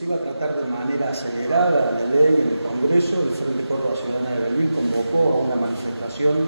se iba a tratar de manera acelerada la ley en el Congreso, el Frente Córdoba Ciudadana de Berlín convocó a una manifestación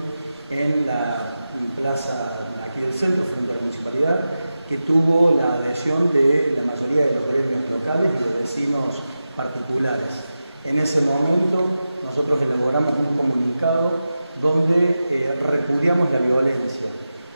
en la plaza aquí del centro, frente a la municipalidad, que tuvo la adhesión de la mayoría de los gremios locales y de vecinos particulares. En ese momento nosotros elaboramos un comunicado donde eh, repudiamos la violencia.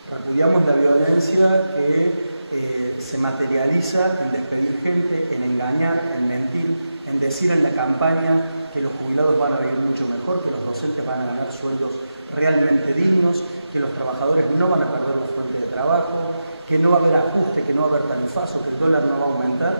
Repudiamos la violencia que eh, se materializa en despedir gente, en engañar, en mentir, en decir en la campaña que los jubilados van a vivir mucho mejor, que los docentes van a ganar sueldos realmente dignos, que los trabajadores no van a perder la fuente de trabajo, que no va a haber ajuste, que no va a haber tarifazo, que el dólar no va a aumentar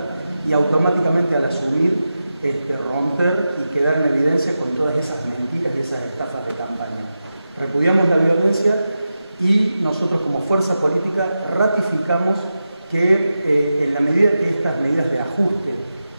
y automáticamente al asumir este, romper y quedar en evidencia con todas esas mentiras y esas estafas de campaña. Repudiamos la violencia y nosotros como fuerza política ratificamos que eh, en la medida que estas medidas de ajuste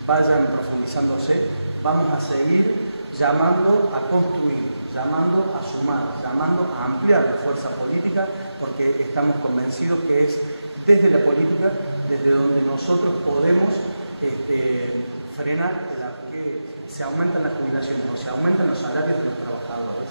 vayan profundizándose, vamos a seguir llamando a construir, llamando a sumar, llamando a ampliar la fuerza política, porque estamos convencidos que es desde la política, desde donde nosotros podemos este, frenar que se aumentan las jubilaciones o se aumentan los salarios de los trabajadores.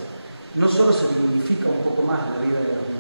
No solo se dignifica un poco más la vida de los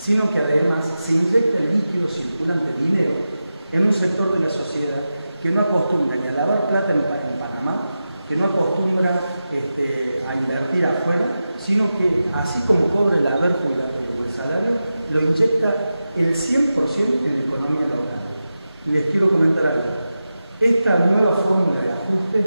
sino que además se inyecta el líquido circulante, dinero, en un sector de la sociedad que no acostumbra ni a lavar plata en, Panamá, que no acostumbra este, a invertir afuera, sino que así como cobra haber jubilado o el salario, lo inyecta el 100% en la economía local. Les quiero comentar algo. Esta nueva fórmula de ajuste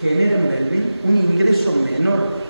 genera en Belville un ingreso menor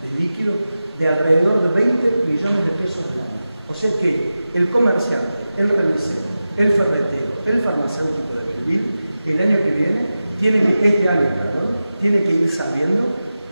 de líquido de alrededor de 20 millones de pesos al año. O sea que el comerciante, el remisero, el ferretero, el farmacéutico de Belville, el año que viene, tiene que, este año, perdón, tiene que ir sabiendo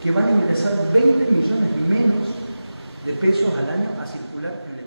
que van a ingresar 20 millones menos de pesos al año a circular en economía.